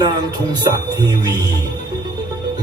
นางทุงศักดิ์เทวี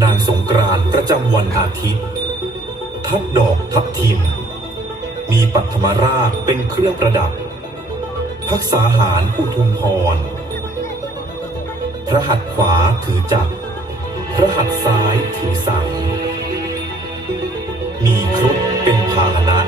นางสงกรานต์ประจำวันอาทิตย์ ทัดดอกทับทิม มีปัทมราชเป็นเครื่องประดับ พักษาหารอุทุมพร พระหัตถ์ขวาถือจักรพระหัตถ์ซ้ายถือสัง มีครุฑเป็นพาหนะ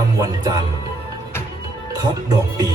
จำวันจันทร์ ทับดอกปี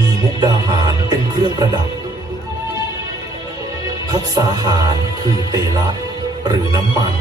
มีมุกดาหารเป็นเครื่องประดับ พักษาหารคือเตละหรือน้ำมัน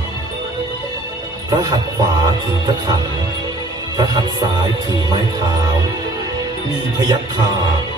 พระหัตถ์ขวาถือพระขัน พระหัตถ์ซ้ายถือไม้เท้า มีพยัคฆา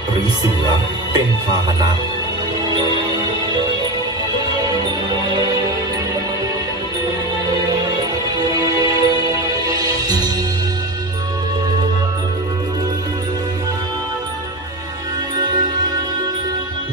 หรือเสือเป็นพาหนะ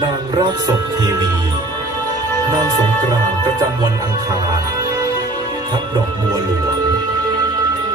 นางรากศพเทวี นางสงกรานต์ประจำวันอังคารทับดอกบัวหลวง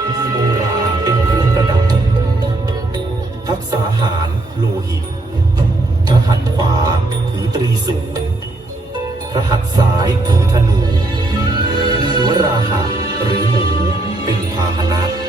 มีโมราเป็นเครื่องประดับ ทักษาหารโลหิตพระหัตถ์ขวาถือตรีสูงพระหัตถ์ซ้ายถือธนูมีวราหะหรือหมูเป็นพาหนะ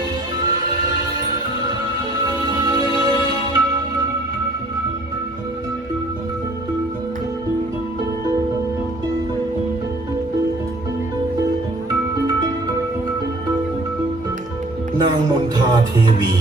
นางมนทาเทวี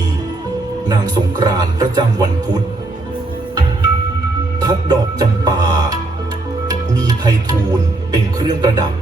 นางสงกรานต์ประจำวันพุธ ทัดดอกจำปา มีไพทูลเป็นเครื่องประดับ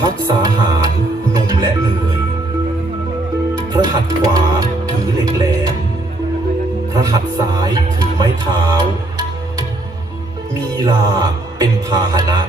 พักษาหาร นมและเนยพระหัตถ์ขวาถือเหล็กแหลมพระหัตถ์ซ้ายถือไม้เท้า มีลาเป็นพาหนะ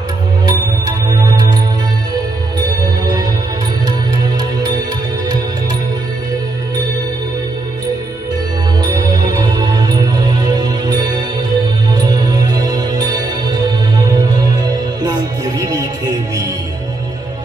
นางกิรินีเทวี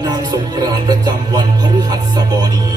นางสงกรานต์ประจำวันพฤหัสบดี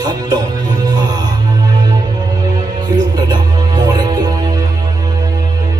ทัดดอกมณฑาเครื่องประดับมรกต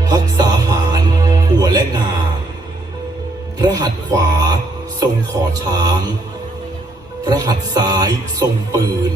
พักษาหาร หัวและงา พระหัตถ์ขวา ทรงขอช้าง พระหัตถ์ซ้าย ทรงปืน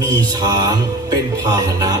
มีช้างเป็นพาหนะ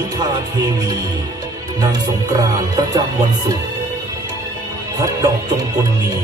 นางกินิทาเทวี นางสงกรานต์ประจำวันศุกร์พัดดอกจงกลนี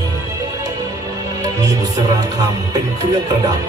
มีบุษราคำเป็นเครื่องประดับ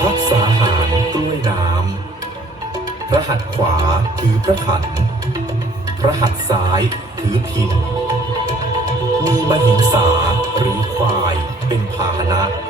พักษาหารกล้วยน้ำพระหัตถ์ขวาถือพระขัน พระหัตถ์ซ้ายถือพินมีมหิงสาหรือควายเป็นพาหนะ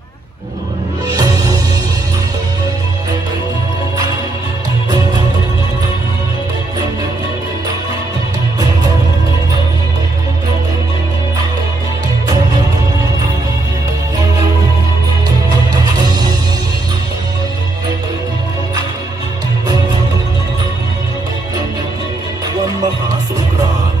วันมหาสงกรานต์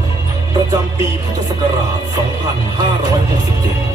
ประจำปีพุทธศักราช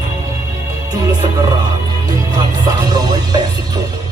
2567 จุลศักราช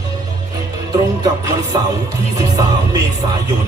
1386 ตรงกับวันเสาร์ที่ 13 เมษายน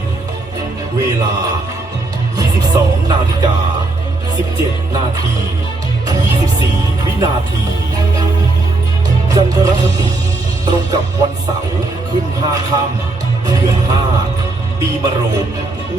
เวลา 22 นาฬิกา 17 นาที 24 วินาที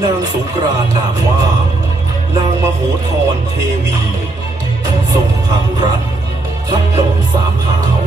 นางสงกรานนามว่า นางมโหธรเทวี ทรงพาหุรัตทัดดอนสามหาว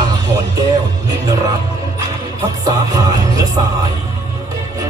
อาพรแก้วนินรัตพักษาหารเนื้อสาย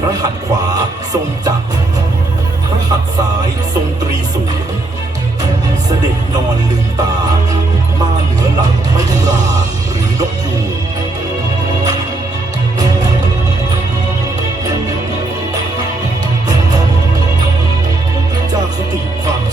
พระหัตถ์ขวาทรงจักรพระหัตถ์ซ้ายทรงตรีศูนย์เสด็จนอนลืมตา มาเหนือหลังไม่ราหรือนกยูง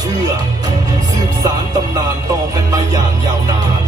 เชื่อ สืบสารตำนานต่อกันมาอย่างยาวนาน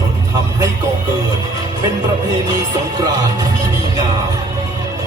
จนทำให้ก่อเกิด เป็นประเพณีสงกรานต์ที่มีงาม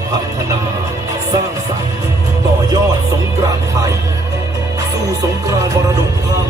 พัฒนาสร้างสรรค์ ต่อยอดสงกรานต์ไทย สู่สงกรานต์มรดกทาง